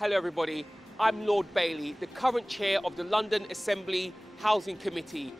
Hello, everybody. I'm Lord Bailey, the current chair of the London Assembly Housing Committee.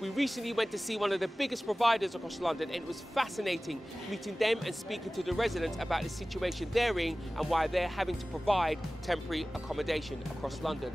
We recently went to see one of the biggest providers across London, and it was fascinating meeting them and speaking to the residents about the situation they're in and why they're having to provide temporary accommodation across London.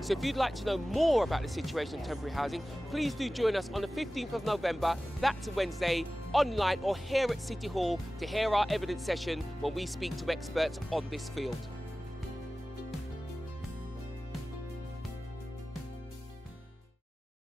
So, if you'd like to know more about the situation of temporary housing, please do join us on the 15th of November, that's a Wednesday, online or here at City Hall to hear our evidence session when we speak to experts on this field.